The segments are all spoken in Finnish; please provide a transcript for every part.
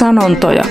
Sanontoja.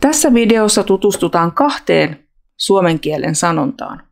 Tässä videossa tutustutaan kahteen suomen kielen sanontaan.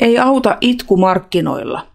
Ei auta itku markkinoilla.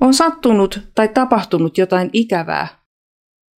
On sattunut tai tapahtunut jotain ikävää,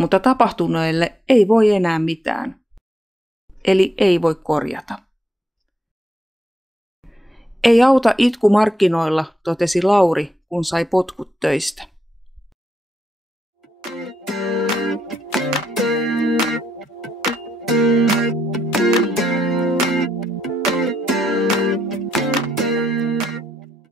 mutta tapahtuneelle ei voi enää mitään. Eli ei voi korjata. Ei auta itku markkinoilla, totesi Lauri, kun sai potkut töistä.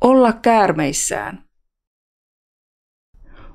Olla käärmeissään.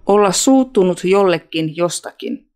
Olla suuttunut jollekin jostakin.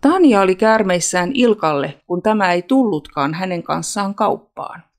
Tania oli käärmeissään Ilkalle, kun tämä ei tullutkaan hänen kanssaan kauppaan.